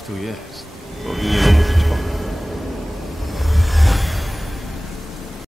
tu jest. Powinienem